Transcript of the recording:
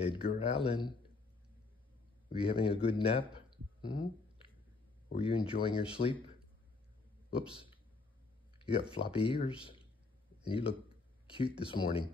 Edgar Allan. Were you having a good nap? Hmm? Were you enjoying your sleep? Whoops. You got floppy ears. And you look cute this morning.